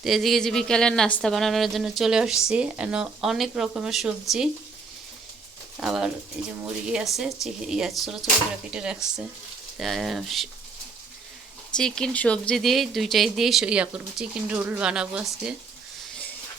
তো এদিকে যে বিকালের নাস্তা বানানোর জন্য চলে আসছি। এন অনেক রকমের সবজি। আবার এই যে মুরগি আছে ইয়া ছোটো ছোটো করে কেটে রাখছে। চিকেন সবজি দিয়েই দুইটাই দিয়েই ইয়া করব। চিকেন রোল বানাবো আজকে।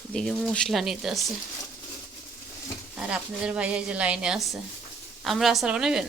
এদিকে মশলা নিতে আছে। আর আপনাদের ভাইয়া এই যে লাইনে আছে। আমরা আচার বানাবেন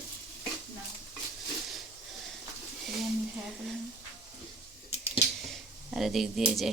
আর এদিক দিয়ে যে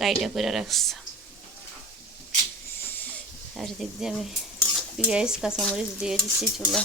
কাইটা করে রাখছে আর এদিক দিয়ে আমি পেঁয়াজ কাঁচামরিচ দিয়ে দিচ্ছি চুলা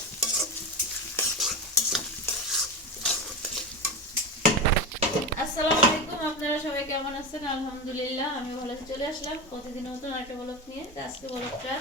আসসালামু আলাইকুম আপনারা সবাই কেমন আছেন? আলহামদুলিল্লাহ, আমি ভালো। চলে আসলাম। প্রতিদিন মতন একটা ব্লগ নিয়ে। আজকে ব্লগটা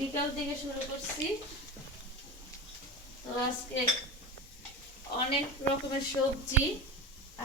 বিকাল থেকে শুরু করছি। তো আজকে অনেক রকমের সবজি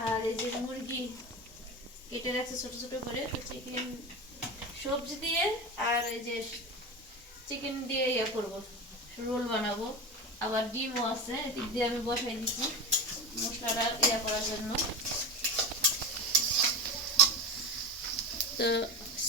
আর এই যে মুরগি কেটে রাখছে ছোট ছোট করে, তো চিকেন সবজি দিয়ে আর এই যে চিকেন দিয়ে ইয়ে করব, রোল বানাবো। আবার ডিমও আছে, এদিক দিয়ে আমি বসাই দিচ্ছি মশলাটা ইয়া করার জন্য। তো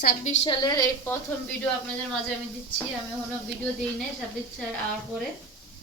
ছাব্বিশ সালের এই প্রথম ভিডিও আপনাদের মাঝে আমি দিচ্ছি, আমি এখনও ভিডিও দিই নাই ছাব্বিশ সাল আর পরে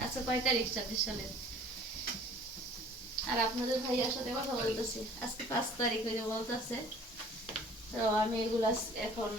আচ্ছা কয় তারিখ ছাব্বিশ সালের? আর আপনাদের ভাইয়ার সাথে কথা বলতেছি। আজকে পাঁচ তারিখ হয়ে বলতেছে। তো আমি এগুলা এখন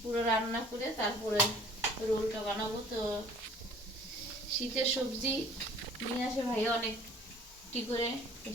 পুরো রান্না করে তারপরে রোলটা বানাবো। তো শীতের সবজি নিয়ে আসে ভাইয়া অনেক টি করে।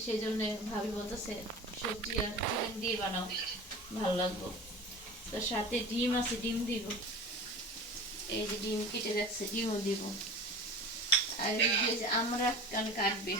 সেই জন্য ভাবি বলতেছে, সবজি আর চিকেন দিয়ে বানাও, ভালো লাগবো। তো সাথে ডিম আছে, ডিম দিব। এই যে ডিম কেটে রাখছে, ডিমও দিব। আর আমরা কাটবে।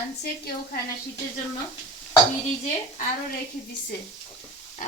আনছে, কেউ খায় না শীতের জন্য। ফ্রিজে আরও রেখে দিছে।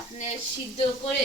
আপনি সিদ্ধ করে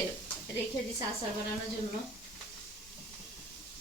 রেখে দিছে আচার বানানোর জন্য।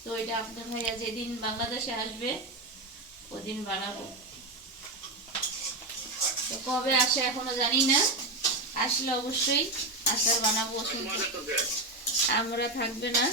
তো এটা আপনার ভাইয়া যেদিন বাংলাদেশে আসবে, ওদিন বানাবো। তো কবে আসে এখনও জানি না। আসলে অবশ্যই আচার বানাবো কিন্তু আমরা থাকবে না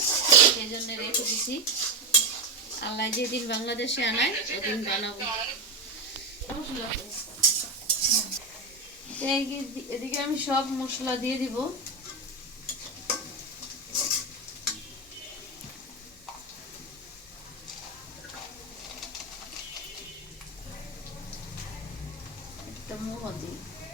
সেই জন্য রেখে দিছি। আল্লাহ যেদিন বাংলাদেশে আনায়, ওদিন বানাবো। এদিকে আমি সব মশলা দিয়ে দিব।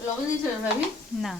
লবণ দিয়েছিলেন ভাবি? না।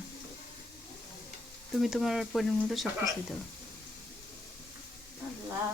তুমি তোমার পরিমাণ মতো সব কিছু দাও। আল্লাহ।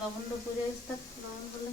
লবণটা থাক, লবণ বলে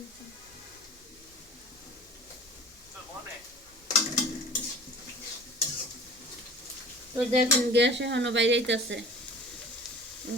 তো দেখেন গ্যাস এখনও বাইরে আছে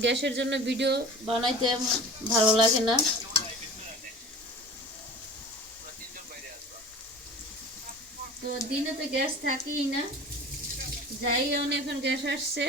গ্যাসের জন্য ভিডিও বানাইতে ভালো লাগে না। তো দিনে তো গ্যাস থাকেই না। যাই এখন এখন গ্যাস আসছে।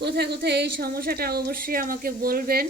কোথায় কোথায় এই সমস্যাটা অবশ্যই আমাকে বলবেন।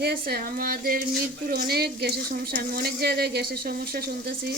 ঠিক আছে আমাদের মিরপুর অনেক গ্যাসের সমস্যা, আমি অনেক জায়গায় গ্যাসের সমস্যা শুনতেছি।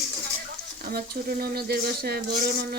আমার ছোট ননদের বাসায়, বড় নন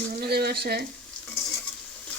ননদের বাসায়।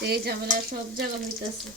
এই ঝামেলা সব জায়গা হইতেছে।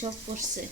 সব করছে।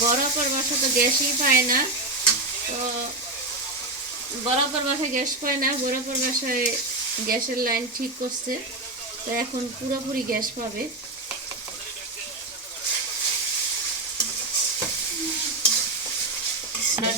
বরাবর বাসা তো গ্যাসই পায় না। তো বরাবর বাসায় গ্যাস পায় না, বরাবর বাসায় গ্যাসের লাইন ঠিক করছে। তো এখন পুরোপুরি গ্যাস পাবে।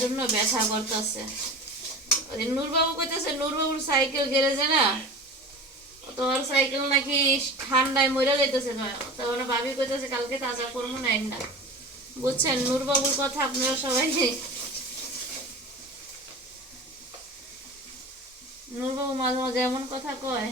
জন্য ব্যথা করতেছে। সাইকেল গ্যারেজে না, তোর সাইকেল নাকি ঠান্ডায় মরে যাইতেছে তো ওরা ভাবি কইতেছে, কালকে তাজা করব না বুঝছেন, নূরবাবুর কথা আপনারা সবাই নূরবাবু মাঝে মাঝে এমন কথা কয়।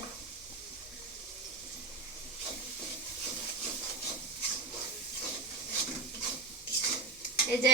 এই যে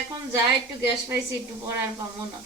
এখন যা একটু গ্যাস পাইছি একটু পরে আর পাবো না।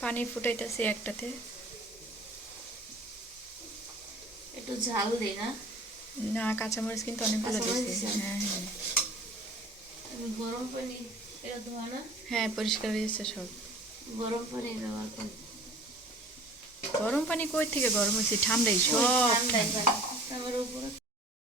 পানি ফুটাইতেছি একটাতে। একটু ঝাল দিই না? না কাঁচামরিচ কিন্তু অনেকগুলো কাঁচামরিচ দিয়েছি হ্যাঁ হ্যাঁ। গরম পানি এটা ধোয়া না? হ্যাঁ পরিষ্কার হয়েছে সব। গরম পানি ব্যবহার করি গরম পানি কই থেকে গরম হয়েছে? ঠান্ডাই সব।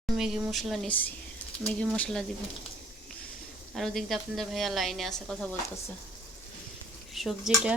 ম্যাগি মশলা নিচ্ছি ম্যাগি মশলা দিব। আর ওদিক দিয়ে আপনাদের ভাইয়া লাইনে আছে কথা বলতেছে। সবজিটা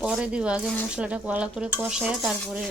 পরে দিব। আগে মশলাটা কলা করে কষায় তারপরে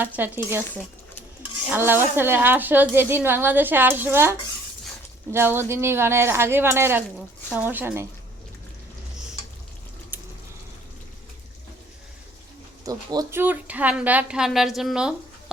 আচ্ছা ঠিক আছে। আল্লাহ বাসালে আসো, যেদিন বাংলাদেশে আসবা যাব দিনই বানায়, আগে বানায় রাখব, সমস্যা নেই। তো প্রচুর ঠান্ডা, ঠান্ডার জন্য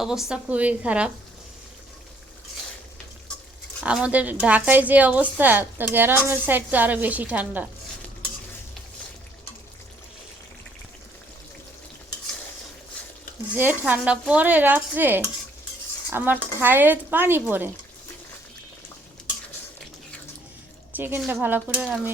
অবস্থা খুবই খারাপ। আমাদের ঢাকায় যে অবস্থা, তো গ্রামের সাইড তো আরও বেশি ঠান্ডা। যে ঠান্ডা পরে রাত্রে আমার খায়ে পানি পড়ে। চিকেনটা ভালো করে আমি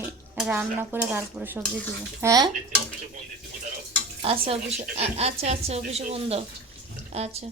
রান্না করে তারপরে সবজি দিব। হ্যাঁ? আচ্ছা অফিসে আচ্ছা আচ্ছা অফিসে বন্ধ। আচ্ছা।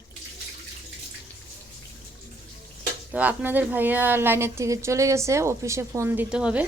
তো আপনাদের ভাইয়া লাইনের থেকে চলে গেছে অফিসে ফোন দিতে হবে।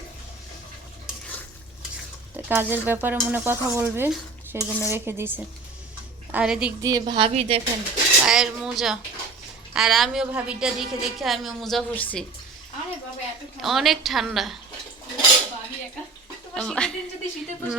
তো কাজের ব্যাপারে মনে কথা বলবে সেই জন্য রেখে দিয়েছে। আর এদিক দিয়ে ভাবি দেখেন পায়ের মোজা। আর আমিও ভাবিটা দেখে দেখে আমিও মোজা এত অনেক ঠান্ডা।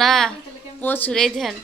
না? প্রচুর এই ধ্যান।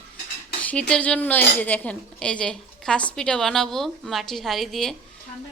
শীতের জন্য এই যে দেখেন এই যে খাস পিঠা বানাবো মাটির হাঁড়ি দিয়ে।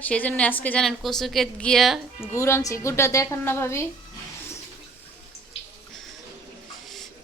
সেই জন্য আজকে জানেন কচুকে গিয়া গুড় আনছি। গুড়টা দেখেন না ভাবি।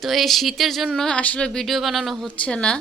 তো এই শীতের জন্য আসলে ভিডিও বানানো হচ্ছে না।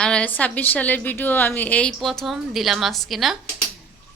আর ছাব্বিশ সালের ভিডিও আমি এই প্রথম দিলাম আজকে না?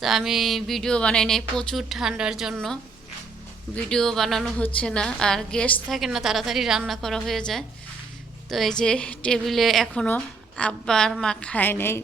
তো আমি ভিডিও বানাই নাই, প্রচুর ঠান্ডার জন্য। ভিডিও বানানো হচ্ছে না, আর গ্যাস থাকে না, তাড়াতাড়ি রান্না করা হয়ে যায়। তো এই যে টেবিলে এখনও আব্বা আর মা খায় নাই।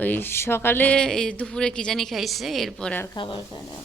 ওই সকালে এই দুপুরে কি জানি খাইছে, এরপর আর খাবার খায় না।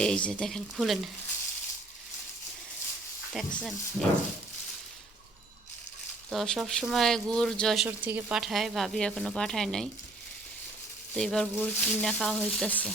এই যে দেখেন, খুলেন। দেখছেন। তো সবসময় গুড়, যশোর থেকে পাঠায়, ভাবি এখনও পাঠায় নাই। তো এবার গুড় কিনা খাওয়া হইতেছে।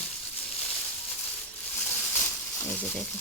এই যে দেখেন।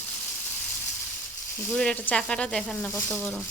গুড়ের একটা চাকাটা দেখেন না কত বড়।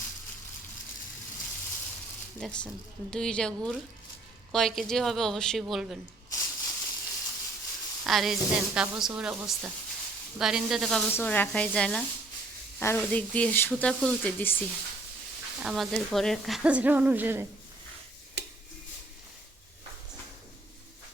দেখছেন? দুইটা গুড় কয় কেজি হবে অবশ্যই বলবেন। আর এই দেন, কাপড় চোপড় অবস্থা। বারিন্দাতে কাপড় চোপড় রাখাই যায় না। আর ওদিক দিয়ে সুতা খুলতে দিছি। আমাদের ঘরের কাজের অনুসারে।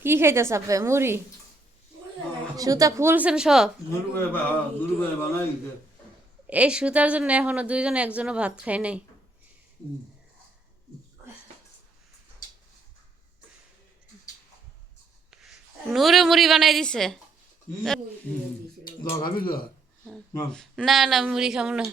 কি খাইতেছ আপনি মুড়ি? সুতা খুলছেন সব? এই সুতার জন্য এখনও দুইজন, একজনও ভাত খাই নাই। নূরে মুড়ি বানাই দিছে। না না না। মুড়ি খাব না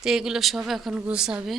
তো এগুলো সব এখন গুছাবে।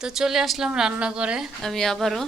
তো চলে আসলাম রান্নাঘরে, আমি আবারও।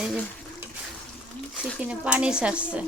এই যে, চিকেনে পানি ছাড়ছে।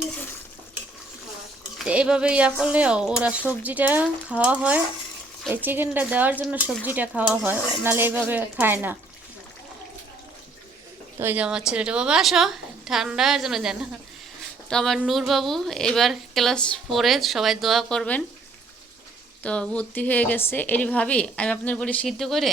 এইভাবে ইয়া করলে ওরা সবজিটা খাওয়া হয়। এই চিকেনটা দেওয়ার জন্য সবজিটা খাওয়া হয়, নাহলে এইভাবে খায় না। তো ওই যে আমার ছেলেটা, বাবা আসো। ঠান্ডার জন্য দেন তো আমার নূরবাবু এবার ক্লাস ফোরে সবাই দোয়া করবেন। তো ভর্তি হয়ে গেছে। এরই ভাবি আমি আপনার বলি সিদ্ধ করে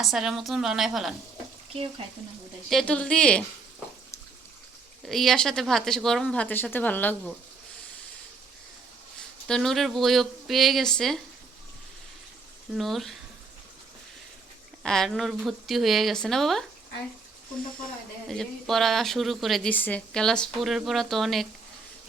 আচারের মতন বানায় ফেলান। কেউ খাইতো না তেঁতুল দিয়ে ইয়ার সাথে ভাতের গরম ভাতের সাথে ভালো লাগবো। তো নূরের বইও পেয়ে গেছে। নূর আর নূর ভর্তি হয়ে গেছে না বাবা? পড়া যে পড়া শুরু করে দিচ্ছে ক্লাস ফোরের পড়া তো অনেক।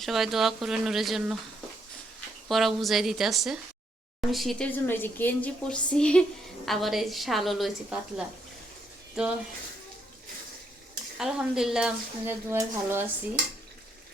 সবাই দোয়া করবে নূরের জন্য। পড়া বুঝাই দিতে আছে। আমি শীতের জন্য এই যে গেঞ্জি পরছি আবার এই শালও লইছি পাতলা। তো আলহামদুলিল্লাহ আপনাদের দোয়ায় ভালো আছি।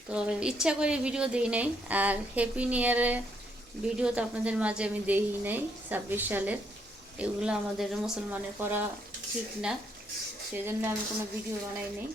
তো ইচ্ছা করে ভিডিও দেই নাই আর হ্যাপি নিউ ইয়ারে ভিডিও তো আপনাদের মাঝে আমি দেই নাই ছাব্বিশ সালের। এগুলো আমাদের মুসলমানের করা ঠিক না। সেই জন্য আমি কোনো ভিডিও বানাই নাই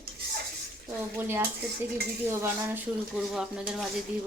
তো বলি, আজকের থেকে ভিডিও বানানো শুরু করব, আপনাদের মাঝে দিব।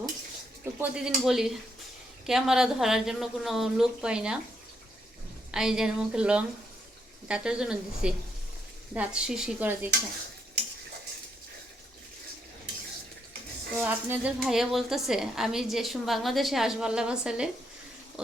তো প্রতিদিন বলি, ক্যামেরা ধরার জন্য কোনো লোক পাই না। আমি যেন মুখে লং দাঁতের জন্য দিছি। দাঁত শিশি করে দেখে। তো আপনাদের ভাইয়া বলতেছে, আমি যে সুম বাংলাদেশে আসব আল্লাহ বাসালে ও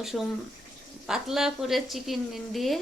পাতলা করে চিকেন দিয়ে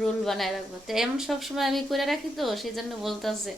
রোল বানায় রাখব। তো এমন সবসময় আমি করে রাখি তো সেই জন্য বলতেছে।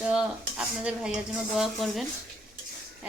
তো আপনাদের ভাইয়ার জন্য দোয়া করবেন।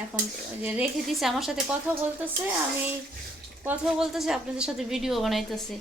এখন যে রেখে দিছে, আমার সাথে কথা বলতেছে, আমি কথা বলতেছি, আপনাদের সাথে ভিডিও বানাইতেছি।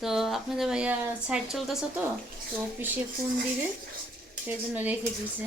তো আপনাদের ভাইয়া সাইড চলতেছে তো তো অফিসে ফোন দিবে সেই জন্য রেখে দিছে।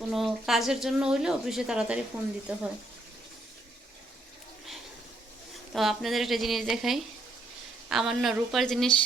কোনো কাজের জন্য হইলে অফিসে তাড়াতাড়ি ফোন দিতে হয়। তো আপনাদের একটা জিনিস দেখাই। আমার না রূপার জিনিস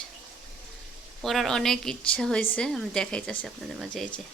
পরার অনেক ইচ্ছা হয়েছে। আমি দেখাইতেছি আপনাদের মাঝে এই যে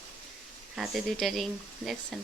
হাতে দুইটা রিং দেখছেন?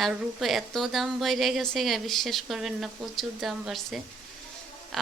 আর রূপে এত দাম বাইরে গেছে বিশ্বাস করবেন না প্রচুর দাম বাড়ছে।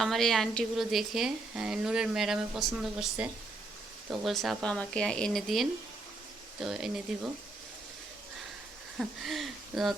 আমার এই আন্টিগুলো দেখে হ্যাঁ, নূরের ম্যাডামে পছন্দ করছে। তো বলছে আপা আমাকে এনে দিন তো এনে দিব।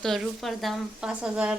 তো রূপার দাম পাঁচ হাজার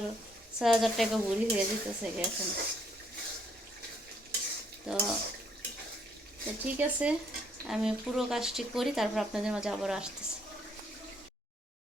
ছয় হাজার টাকা ভরি হয়ে যেতেছে এখন। তো তো ঠিক আছে, আমি পুরো কাজটি করি, তারপর আপনাদের মাঝে আবার আসতেছি।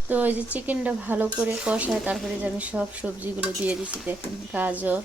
তো ওই যে চিকেনটা ভালো করে কষায়, তারপরে যে আমি সব সবজিগুলো দিয়ে দিচ্ছি দেখেন, গাজর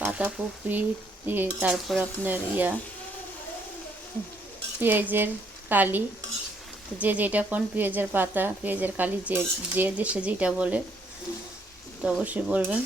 পাতাকপি দিয়ে তারপর আপনার ইয়া, পেঁয়াজের কালি, যে যেটা কোন পেঁয়াজের পাতা, পেঁয়াজের কালি, যে যে দেশে যেটা বলে তো অবশ্যই বলবেন।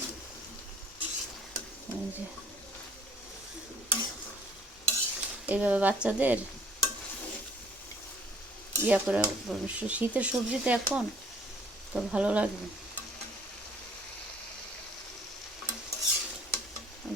এইভাবে বাচ্চাদের ইয়া করে শীতের সবজি তো এখন, তো ভালো লাগবে।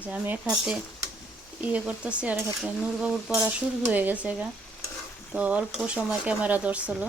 যে আমি এক হাতে ইয়ে করতেছি, আর এক হাতে নূরবাবুর পড়া শুরু হয়ে গেছে গা। তো অল্প সময় ক্যামেরা ধরছিল।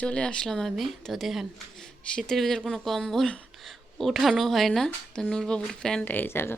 চলে আসলাম আমি। তো দেখেন, শীতের ভিতরে কোনো কম্বল উঠানো হয় না। তো নূরবাবুর প্যান্ট এই জায়গা।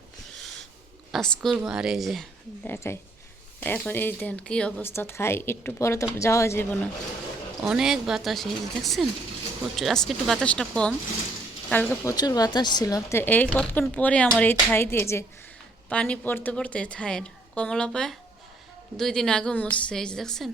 আজ করব আর এই যে, দেখাই। এখন এই দেন কি অবস্থা খাই একটু পরে তো যাওয়া যাবে না। অনেক বাতাস, এই দেখছেন? প্রচুর, আজকে একটু বাতাসটা কম। কালকে প্রচুর বাতাস ছিল। তো এই কতক্ষণ পরে আমার এই থাই দিয়ে যে পানি পড়তে পড়তে থায়ের কমলা পায়, দুই দিন আগে মুছছে এই যে দেখছেন?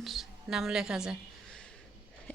নাম লেখা যায়।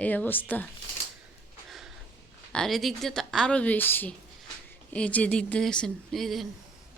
এই অবস্থা। আর এদিক দিয়ে তো আরও বেশি। এই যে দিক দিয়ে দেখছেন, এই দেখেন,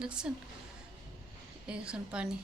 দেখছেন? এই দেখছেন পানি।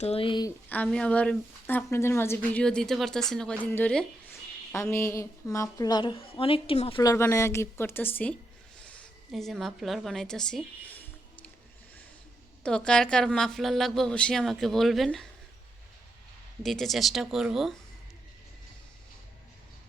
তো এই আমি আবার আপনাদের মাঝে ভিডিও দিতে পারতেছি না কদিন ধরে। আমি মাফলার, অনেকটি মাফলার বানায় গিফট করতেছি। এই যে মাফলার বানাইতেছি। তো কার কার মাফলার লাগবে অবশ্যই আমাকে বলবেন। দিতে চেষ্টা করব।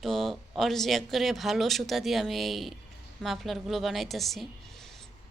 তো ওর যে করে ভালো সুতা দিয়ে আমি এই মাফলারগুলো বানাইতেছি।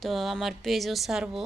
তো আমার পেজও ছাড়বো।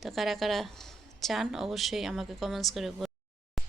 তো কারা কারা চান অবশ্যই আমাকে কমেন্টস করে বল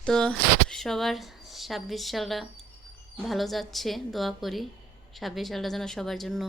তো সবার ছাব্বিশ সালটা ভালো যাচ্ছে, দোয়া করি। ছাব্বিশ সালটা যেন সবার জন্য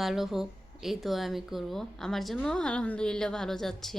ভালো হোক, এই দোয়া আমি করব। আমার জন্য আলহামদুলিল্লাহ ভালো যাচ্ছে।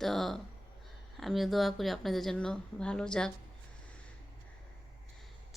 তো আমিও দোয়া করি আপনাদের জন্য ভালো যাক।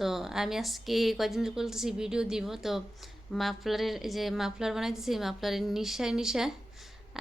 তো আমি আজকে কদিন করতেছি ভিডিও দিব। তো মাফলারের যে মাফলার বানাইতেছি, মাফলারের নিশায় নিশায়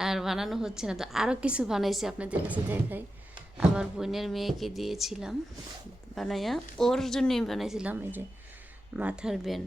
আর বানানো হচ্ছে না। তো আরও কিছু বানাইছি আপনাদের কাছে দেখাই। আমার বোনের মেয়েকে দিয়েছিলাম বানাইয়া, ওর জন্যই বানাইছিলাম এই যে মাথার বেন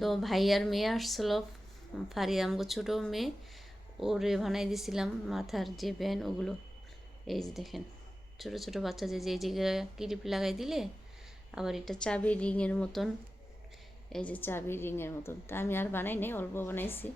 তো ভাইয়ার মেয়ে আসছিল ফারি আমগো ছোটো মেয়ে, ওরে বানাই দিছিলাম মাথার যে বেন ওগুলো। এই যে দেখেন, ছোট ছোট বাচ্চা যে যে জায়গায় কিলিপ লাগাই দিলে আবার এটা চাবি রিংয়ের মতন, এই যে চাবি রিংয়ের মতন। তা আমি আর বানাই নাই, অল্প বানাইছি।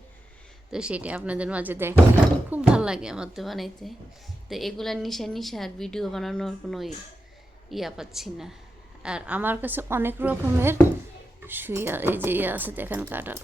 তো সেটা আপনাদের মাঝে দেখে খুব ভালো লাগে আমার তো বানাইতে। তো এগুলার নিশা নিশা আর ভিডিও বানানোর কোনো ইয়া পাচ্ছি না। আর আমার কাছে অনেক রকমের শুয়া এই যে ইয়ে আছে, দেখেন কাটার।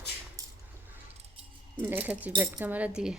দেখাচ্ছি ব্যাট ক্যামেরা দিয়ে।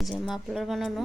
এই যে মাফলার বানানো।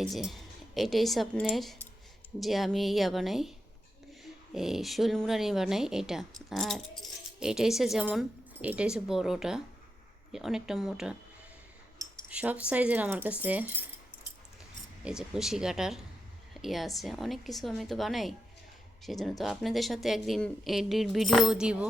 এই যে, এটাই আপনার যে আমি ইয়া বানাই। এই শোলমুড়ানি বানাই এটা। আর এইটা হচ্ছে যেমন, এটা হচ্ছে বড়টা অনেকটা মোটা। সব সাইজের আমার কাছে এই যে কুশি কাটার ইয়ে আছে। অনেক কিছু আমি তো বানাই সেই জন্য তো আপনাদের সাথে একদিন এডিট ভিডিও দিব।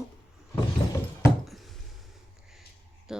তো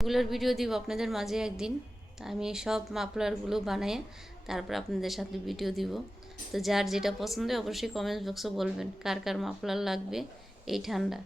এগুলোর ভিডিও দিব আপনাদের মাঝে একদিন। আমি সব মাফলারগুলো বানাই তারপর আপনাদের সাথে ভিডিও দিব। তো যার যেটা পছন্দ অবশ্যই কমেন্ট বক্সে বলবেন কার কার মাফলার লাগবে এই ঠান্ডা।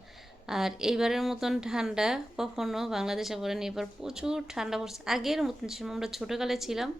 আর এইবারের মতন ঠান্ডা কখনো বাংলাদেশে পড়েনি, এবার প্রচুর ঠান্ডা পড়ছে। আগের মতন সময় আমরা ছোটোকালে ছিলাম,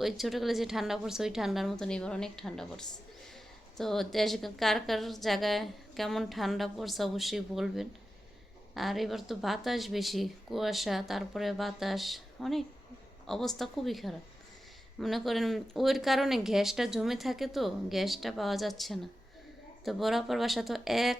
ওই ছোটোকালে যে ঠান্ডা পড়ছে, ওই ঠান্ডার মতন এবার অনেক ঠান্ডা পড়ছে। তো দেশ, কার কার জায়গায় কেমন ঠান্ডা পড়ছে অবশ্যই বলবেন। আর এবার তো বাতাস বেশি, কুয়াশা, তারপরে বাতাস, অনেক অবস্থা খুবই খারাপ। মনে করেন, ওর কারণে গ্যাসটা জমে থাকে তো, গ্যাসটা পাওয়া যাচ্ছে না। তো বরাবর বাসা তো এক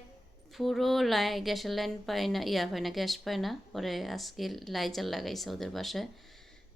পুরো লাই, গ্যাসের লাইন পায় না, ইয়া পায় না, গ্যাস পায় না। পরে আজকে লাইজার লাগাইছে ওদের বাসায়।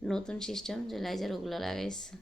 নতুন সিস্টেম যে লাইজার ওগুলো লাগাইছে।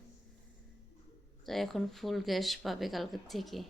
তো এখন ফুল গ্যাস পাবে কালকের থেকে।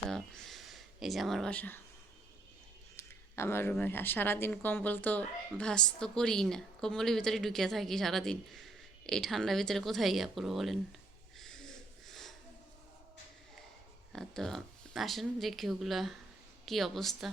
তো এই যে আমার বাসা। আমার রুমে সারাদিন কম্বল তো ভাস তো করিই না। কম্বলের ভিতরে ঢুকিয়ে থাকি সারাদিন। এই ঠান্ডার ভিতরে কোথায় ইয়া করব বলেন? তো আসেন দেখি ওগুলা কি অবস্থা।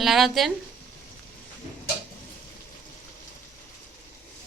লাগাতেন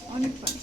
অনেক পানি।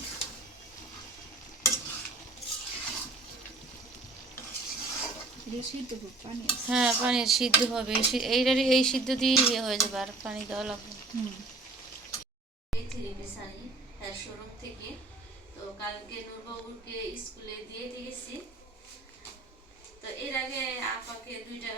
হ্যাঁ পানি সিদ্ধ হবে। এই সি- এইটারই এই সিদ্ধ দিয়ে ইয়ে হয়ে যাবে আর পানি দেওয়া লাগবে হুম। হ্যাঁ থেকে কালকে নূরবাবুকে স্কুলে দিয়ে দিয়েছি। তো এর আগে আপাকে দুইটা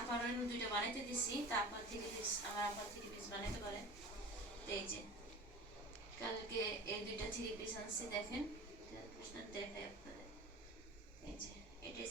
আপার দুইটা বানাইতে দিছি। তা আপার থ্রি পিস আমার আপার থ্রি পিস বানাইতে পারে। এই যে, কালকে এই দুইটা থ্রি পিস আনছি, দেখেন। দেখাই আপনাদের। এই যে, এটা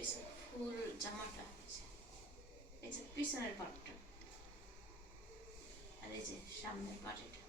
হচ্ছে ফুল জামাটা। এই যে পিছনের পাটটা। আর এই যে সামনের পাট এটা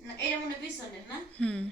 না এটা মনে পিছনের না? হুম।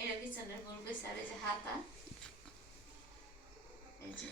এটা পিছনের বলবে আর এই যে হাতা। এই যে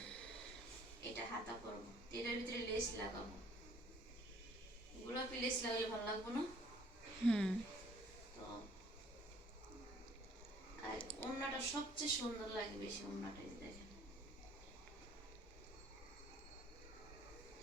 এটা হাতা করব। এটার ভিতরে লেস লাগাবো। গোলাপি লেস লাগালে ভালো লাগবো না? হুম। তো আর ওড়নাটা সবচেয়ে সুন্দর লাগে বেশি ওড়নাটা এই যে দেখেন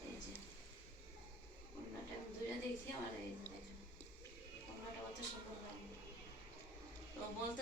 এই যে ওড়নাটা আমি দুইটা দেখি আমার এই যে দেখেন ওড়নাটা কত সুন্দর লাগে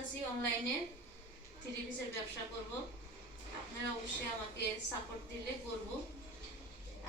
বলতেছি অনলাইনে থ্রি পিসের ব্যবসা করব। আপনারা অবশ্যই আমাকে সাপোর্ট দিলে করব।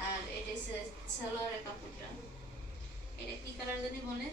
আর এটা হচ্ছে সালোয়ারের কাপড়টা। এটা কি কালার জানি বলে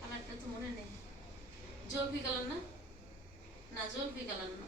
কালারটা তো মনে নেই। জলপি কালার না? না জলপি কালার না।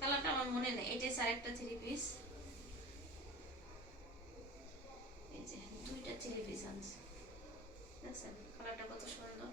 কালারটা আমার মনে নেই। এটা স্যার একটা থ্রি পিস এই যে দুইটা থ্রি পিস আনছে দেখছেন কালারটা কত সুন্দর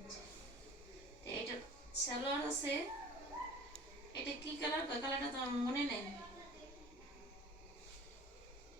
এই যে। তো এটা সালোয়ার আছে। এটা কি কালার? কালারটা তো আমার মনে নেই?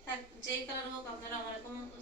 থাক, যেই কালার হোক আপনারা আমার কমেন্ট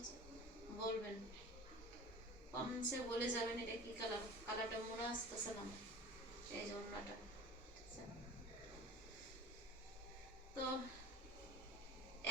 বলবেন। কমেন্টসে বলে যাবেন এটা কি কালার। কালারটা মনে আসতেছে না। এই যে অন্যটা। তো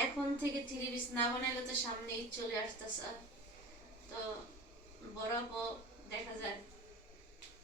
এখন থেকে থ্রি পিস না বানাইলে তো সামনে ঈদ চলে আসতেছে। তো বরাবর দেখা যায়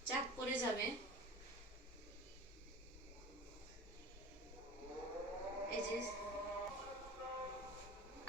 চাপ পড়ে যাবে।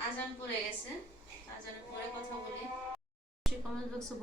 আজান পড়ে গেছে। আজানের পরে কথা বলি।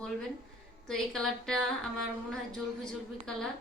বলবেন। তো এই কালারটা আমার মনে হয় জলপি জলপি কালার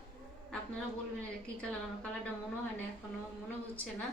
আপনারা বলবেন এটা কি কালার আমার কালারটা মনে হয় না, এখনও মনে হচ্ছে না।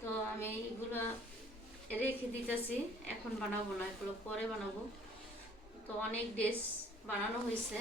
তো আমি এইগুলো রেখে দিতেছি। এখন বানাবো না, এগুলো পরে বানাবো। তো অনেক ড্রেস বানানো হয়েছে।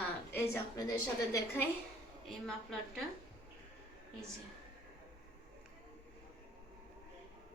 আর এই যে আপনাদের সাথে দেখাই এই মাফলারটা। এই যে।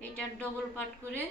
এটা ডবল পাট করে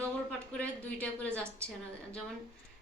ডবল পাট করে দুইটা করে যাচ্ছে না। যেমন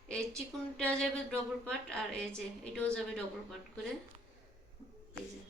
এই চিকুনটা যাবে ডবল পাট আর এই যে এটাও যাবে ডবল পাট করে। এই যে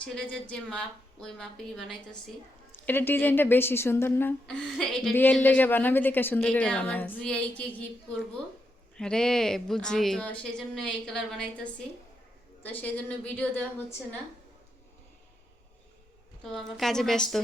ছেলেদের যে মাপ ওই মাপেই বানাইতেছি। এটা ডিজাইনটা বেশি সুন্দর না? বিয়ের লেগে বানাবে দেখে সুন্দর করে এটা আমার ভিআই কে গিফট করব। আরে বুঝি। তো সেই জন্য এই কালার বানাইতেছি। তো সেই জন্য ভিডিও দেওয়া হচ্ছে না। তো আমার কাজে ব্যস্ত।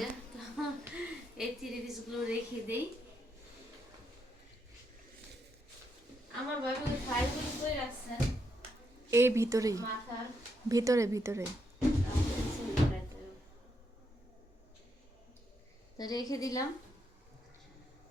এই থ্রি পিসগুলো রেখে দেই। আমার বাবা ফাইলগুলো কই রাখছেন এই ভিতরেই। ভিতরে ভিতরে। তো রেখে দিলাম।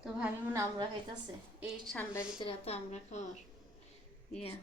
তো ভাবি মনে আমরা খাইতেছে। এই ঠান্ডার ভিতরে এত আমরা খাওয়ার ইয়া।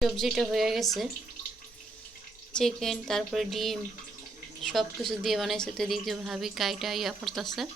সবজিটা হয়ে গেছে। চিকেন তারপরে ডিম। সব কিছু দিয়ে বানাইছে, তো এদিক ভাবি কাইটা ইয়া করতেছে।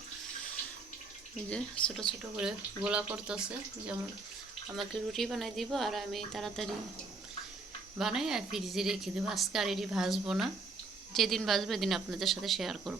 এই যে ছোটো ছোটো করে গোলা করতেছে, যেমন আমাকে রুটি বানাই দিব আর আমি তাড়াতাড়ি বানাই আর ফ্রিজে রেখে দেবো। আজকে আর এটি ভাজবো না, যেদিন ভাজবো এদিন আপনাদের সাথে শেয়ার করব।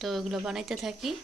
তো এগুলো বানাইতে থাকি।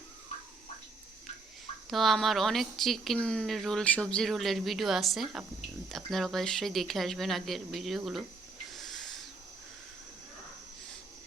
তো আমার অনেক চিকেন রোল সবজি রোলের ভিডিও আছে, আপ- আপনারা অবশ্যই দেখে আসবেন আগের ভিডিওগুলো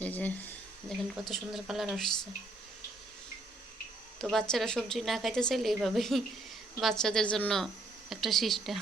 এই যে দেখেন কত সুন্দর কালার আসছে। তো বাচ্চারা সবজি না খাইতে চাইলে এইভাবেই বাচ্চাদের জন্য একটা সিস্টেম।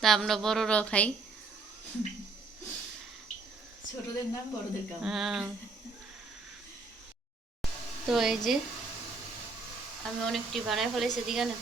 তা আমরা বড়রাও খাই। ছোটদের নাম বড়দের হ্যাঁ। তো এই যে আমি অনেকটি বানায় ফেলেছি দিঘা না?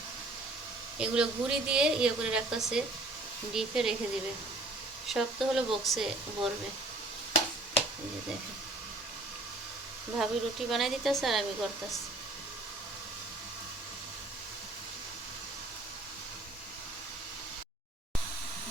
এগুলো গুঁড়ি দিয়ে ইয়ে করে রাখতেছে ডিপে রেখে দিবে। শক্ত হলে বক্সে ভরবে। এই যে দেখেন ভাবি রুটি বানাই দিতেছে আর আমি করতেছি।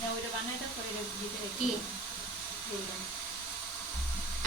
না ওইটা বানাইটা করে ভিতরে কি?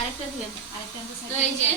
আরেকটা দিবেন আরেকটা আনতে তো এই যে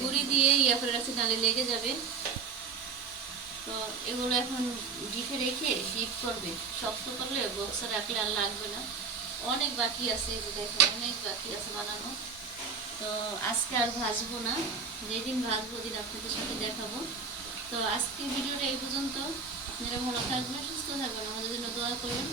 গুঁড়ি দিয়ে ইয়া করে রাখছি নালে লেগে যাবে। তো এগুলো এখন ডিপে রেখে ডিপ করবে। শক্ত করলে বক্সে রাখলে আর লাগবে না। অনেক বাকি আছে এই যে দেখো অনেক বাকি আছে বানানো। তো আজকে আর ভাজবো না, যেদিন ভাজবো দিন আপনাদের সাথে দেখাবো। তো আজকে ভিডিওটা এই পর্যন্ত। আপনারা ভালো থাকবেন, সুস্থ থাকবেন, আমাদের জন্য দোয়া করবেন।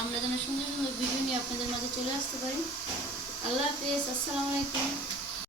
আমরা যেন সুন্দর সুন্দর ভিডিও নিয়ে আপনাদের মাঝে চলে আসতে পারি। আল্লাহ হাফিজ, আসসালামু আলাইকুম।